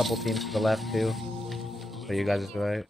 couple teams to the left too. But you guys is right.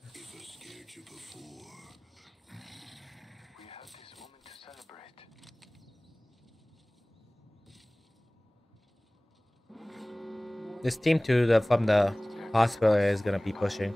This team to the from the hospital is gonna be pushing.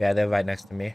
Yeah, they're right next to me.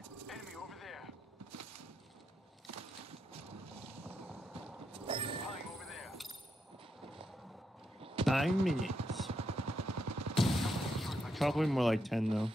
Probably more like ten though.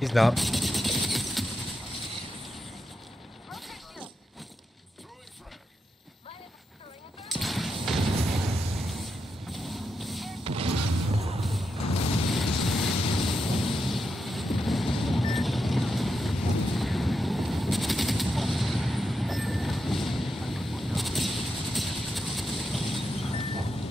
He's not.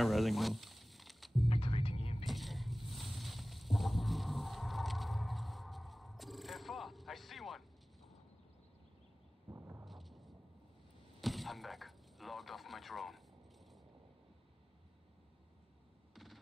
They're resing though. Activating EMP. Tefa, I see one. I'm back. Logged off my drone.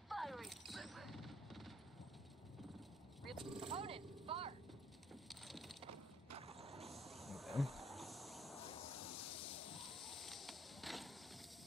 Firing. Opponent, far.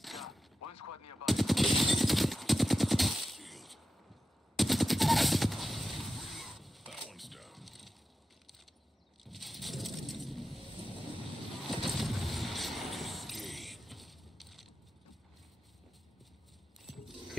Yeah, one squad nearby.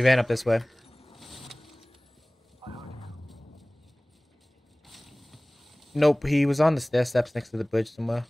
He ran up this way. Nope, he was on the stair steps next to the bridge somewhere.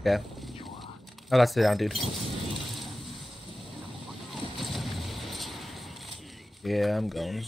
Okay. Oh, that's it down, dude. Yeah, I'm going.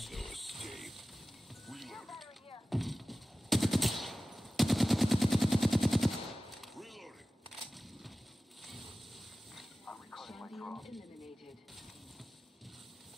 Champion eliminated.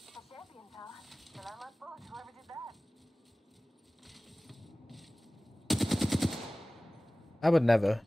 A champion, huh? Well, I'm on board. Whoever did that. I would never.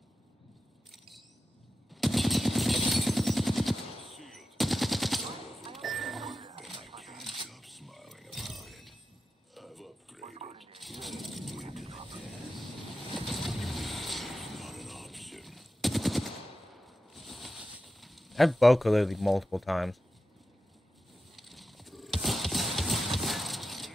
I've broke literally multiple times.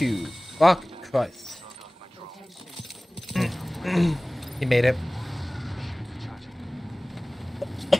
You. Fuck Christ. Hmm. he made it.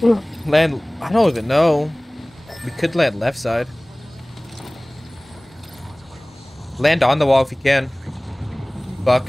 land. I don't even know. We could land left side. Land on the wall if you can. Fuck.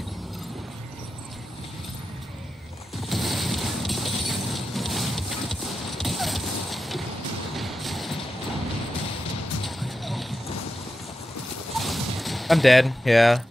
I'm dead, yeah.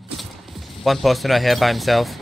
One person right here by himself.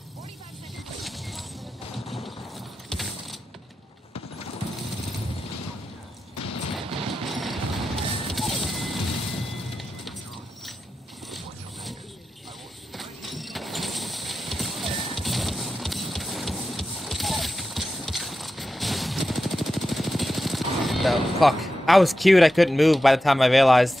Fuck. I was cute, I couldn't move by the time I realized.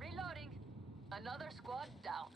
Reloading. Another squad down.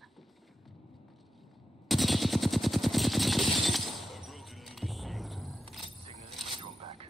Signaling my drone back.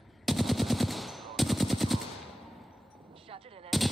Shattered an enemy.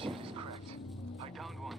Shield is cracked. I downed one.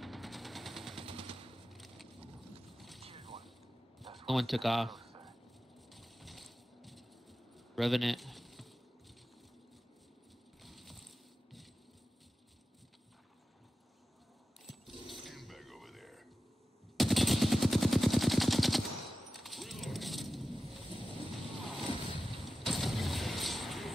Killed one. That's No one took off. Revenant.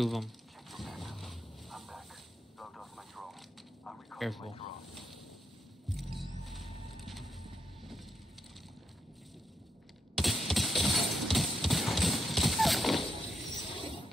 Two of them. Careful.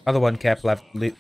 Other one cap left. One's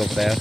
over there.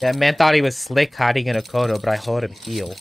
That man thought he was slick hiding in a Kodo, but I heard him heal.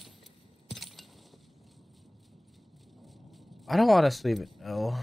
I don't honestly even know.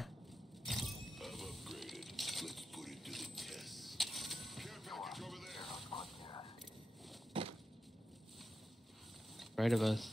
Right of us.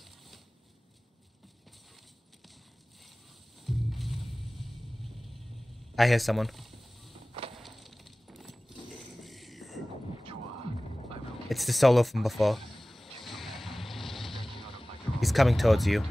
I hear someone. It's the solo from before. He's coming towards you.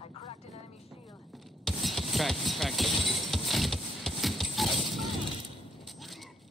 I cracked an enemy shield. Crack, crack.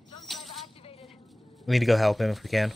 Jump drive activated. We need to go help him if we can.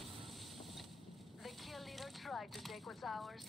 The kill leader tried to take what's ours.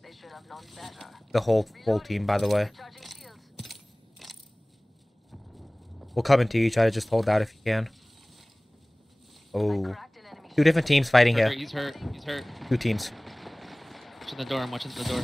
They should have known better. The whole whole team, by the way. We'll come into you. Try to just hold out if you can. Oh, Cracked an enemy two different teams fighting here. He's hurt. He's hurt. Two teams. Watching the door. I'm watching the door.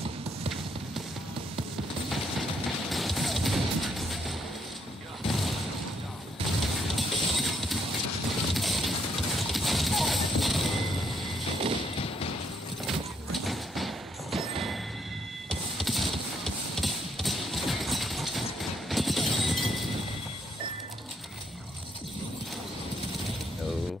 Oh.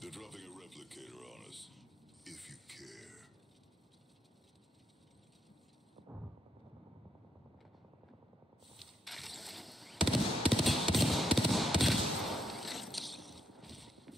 They're dropping a replicator on us. If you care.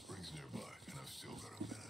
Rings nearby, and I've still got a minute.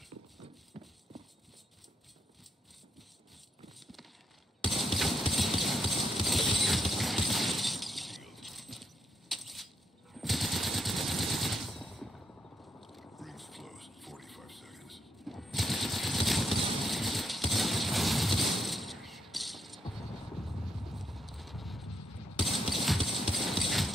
Rings close. 45 seconds.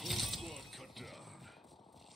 Whole squad cut down.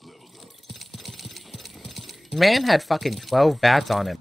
Leveled up. Go to the shotgun range. Man had fucking 12 bats on him.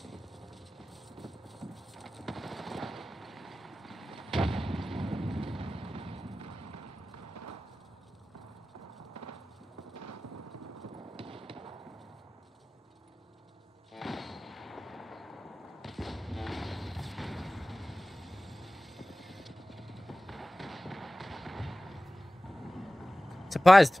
Surprised.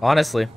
Honestly.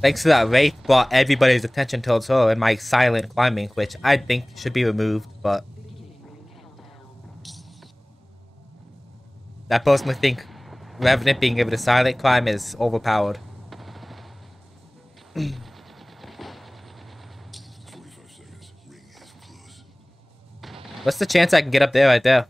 Thanks to that Wraith brought everybody's attention towards her and my silent climbing, which I think should be removed, but I personally think Revenant being able to silent climb is overpowered. What's the chance I can get up there right there?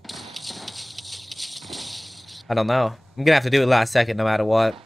I don't know. I'm gonna have to do it last second no matter what.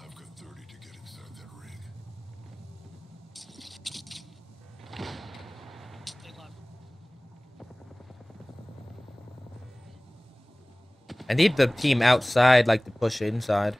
I've got 30 to get inside that ring. I need the team outside like to push inside.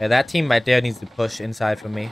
Yeah, that team right there needs to push inside for me.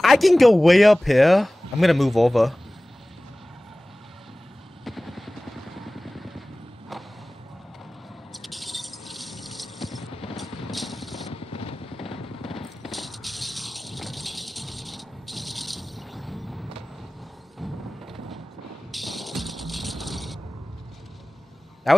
I can go way up here. I'm gonna move over.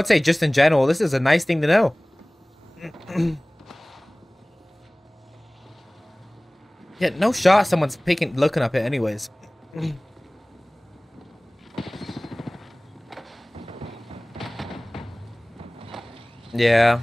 Would say just in general, this is a nice thing to know. yeah, no shot someone's picking looking up it anyways. yeah.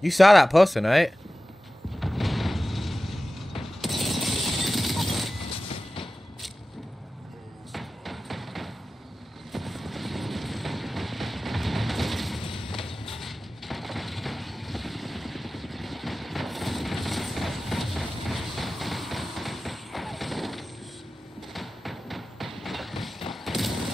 You saw that person, right?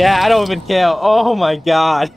Yeah, I don't even care. Oh my god.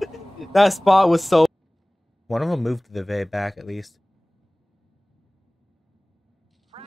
that spot was so... One of them moved the very back, at least. I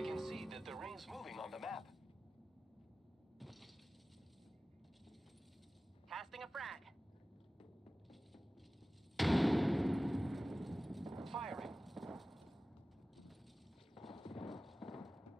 can see that the ring's moving on the map. Casting a frag. Firing.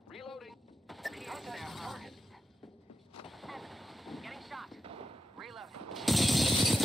Reloading. Contact the target. Getting shot. Reloading.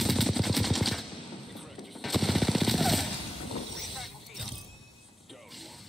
Recharging shield. Down one.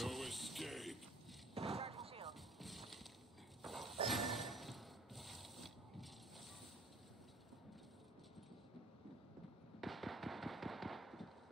No escape. Recharging shield.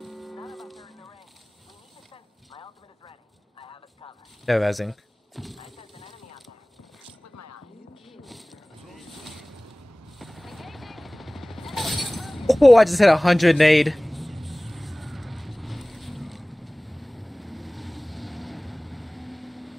None of us are in the ring. We need to send. My ultimate is ready. I have us covered. They're rezzing. I sense an enemy out there. With Oh, I just hit a hundred nade.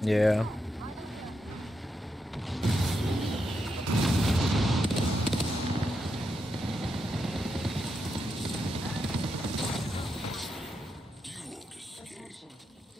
Yeah.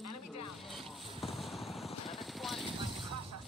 Enemy down. Another squad is trying to crush us.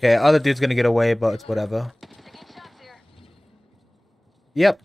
Okay, other dude's gonna get away, but it's whatever. Taking shots here. Yep.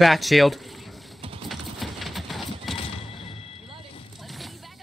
Crack shield.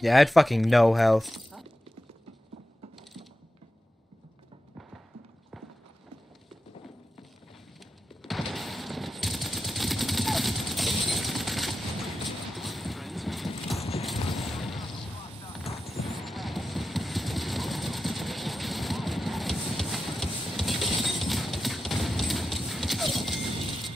Yeah, I had fucking no health.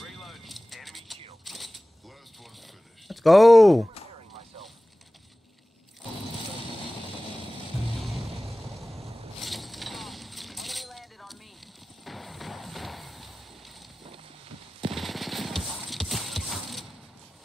Reload. Enemy shield. Last one's finished. Let's go. Preparing myself. Enemy landed on me.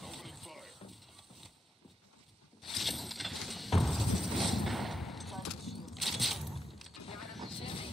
Opening fire. Giving us a shimmy.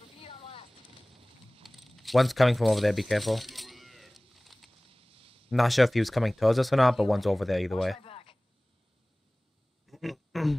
Repeat on last. One's coming from over there. Be careful. Not sure if he was coming towards us or not, but one's over there either way. Watch my back.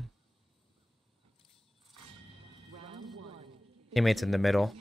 Teammates in the middle.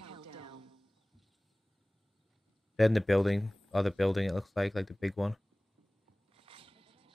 They're in the building. Other building, it looks like, like the big one.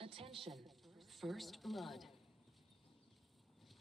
Attention. First blood.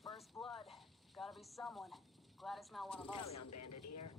First blood. Gotta be someone. Glad it's not one of us. on bandit here.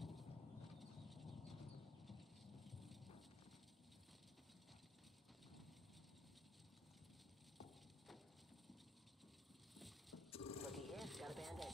Looky here, got a bandit.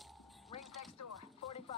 Rings next door. 45.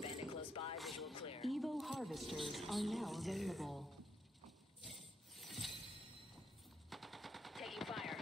Bandit close by, visual clear. Evo harvesters are now available. Taking fire.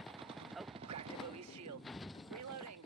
Oh, cracked a bogey's shield. Reloading.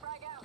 Frag out.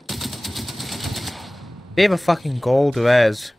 They have a fucking gold res.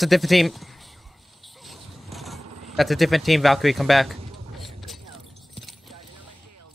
That's a different team. That's a different team, Valkyrie, come back. Charging on my shield.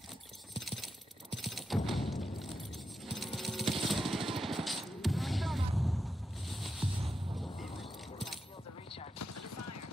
Shields are recharged. Under fire.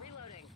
Reloading.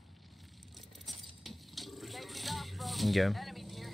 Safety's off, folks. Yeah. Enemies here.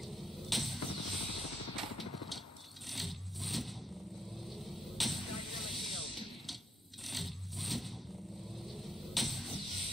Charging on my shield. They fucking rampart wall set up too. Under fire. Kill leader. They can have it. My sights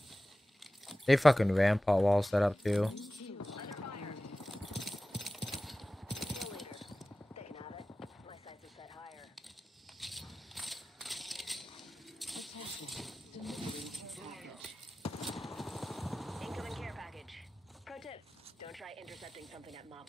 are set higher. Attention. Delivering care package. Incoming care package. Pro tip: Don't try intercepting something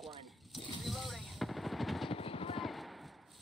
1. Reloading. Keep red.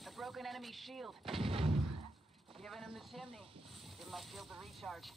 A broken enemy shield. Giving him the chimney. Give my shield a recharge.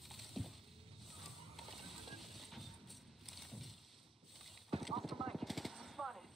Off the mic. Spotted.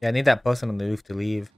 Yeah, I need that person on the roof to leave.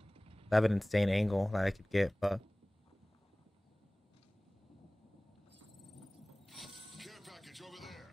I have an insane angle that I could get, but Care package over there.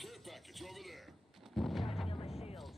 Care package over there. Charging on my shield.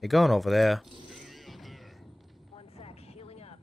they're going over there. Enemy out there. One sec. Healing up.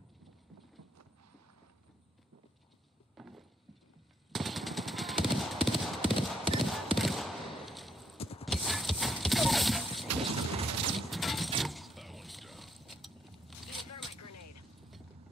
Need a thermite grenade.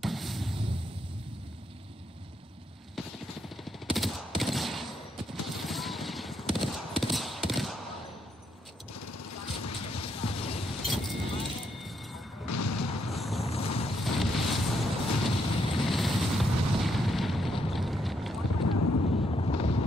They just fucking the other dude knowing. Thank you.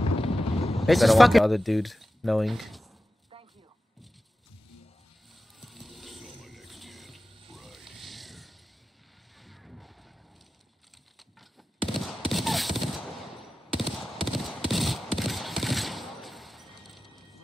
Saw my next hit. Right here.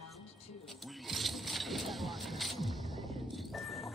Round two.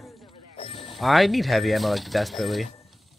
Cruise over there. I need heavy ammo like desperately.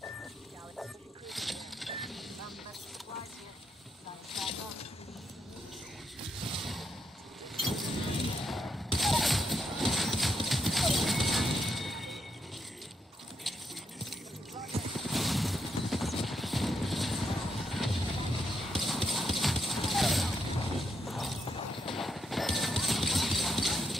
Galaxy cruise over there. Found the best supplies here. Time to stack up.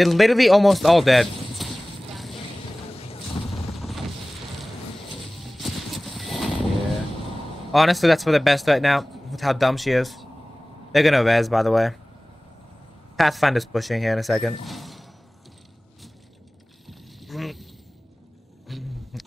They're literally almost all dead. Yeah. Honestly, that's for the best right now, with how dumb she is. They're gonna res, by the way. Pathfinder's pushing here in a second.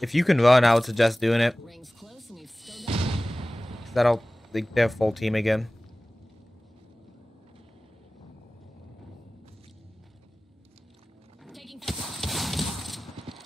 If you can run, I would suggest doing it. Rings close and we've still got That'll like their full team again.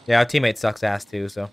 Yeah, our teammate sucks ass too, so.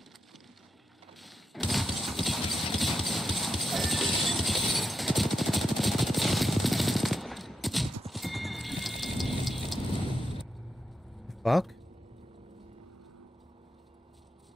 Fuck.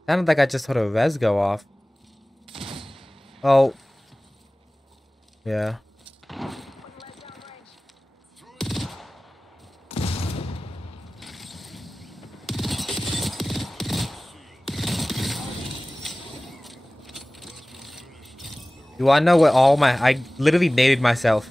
Sounded like I just heard a res go off. Oh. Yeah. You wanna know what all my- I literally naded myself.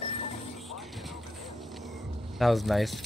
That was nice.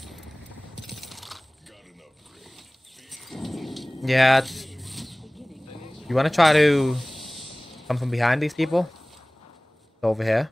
Yeah, You wanna try to come from behind these people? Over here.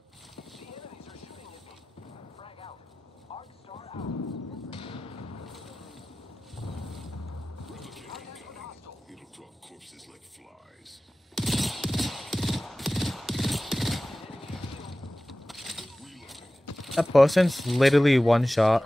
Person's literally one shot.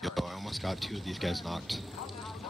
Yo, I almost got two of these guys knocked.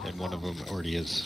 And one of them already is.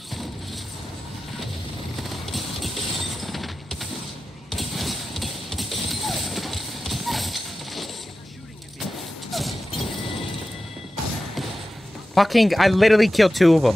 Fucking, I literally killed two of them.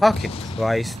Fucking Christ.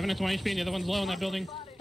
Revenant's 1 HP and the other one's low in that building. Spotted.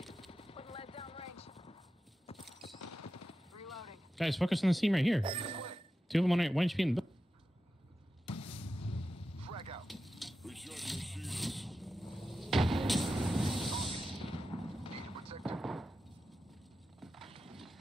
Putting lead down range. Reloading. Guys, focus on the team right here. Two of them on 1 HP in the Frag out. Recharge your shields. Need to protect him.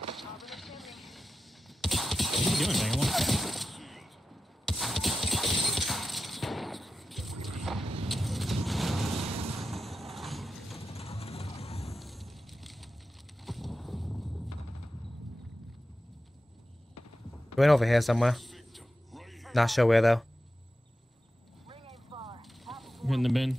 Top of the chimney. What are you doing, Vagabond? He went over here somewhere. Not sure where though. Of the bin.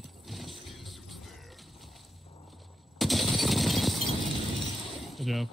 Good job.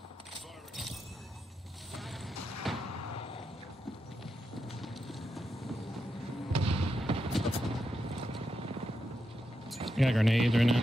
Grenades right now.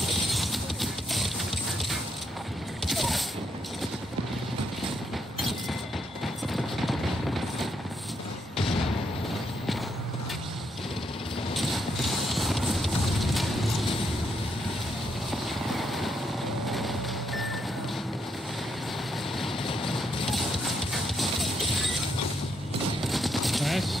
Nice.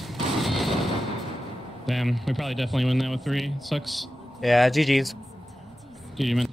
Damn, we probably definitely win that with three. Sucks. Yeah, GG's. GG, man.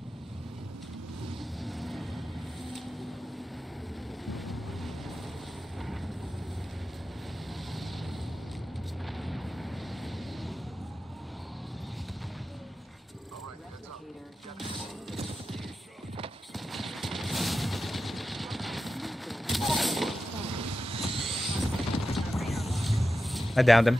I downed him.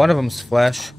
One of them's flesh.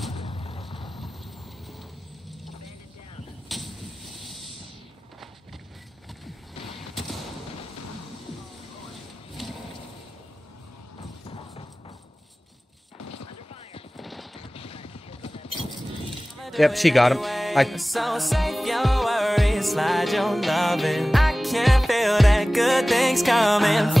Yep, she got him. I, So safe your worries, slide your loving. I can feel that good things coming.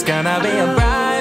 It's gonna be a bright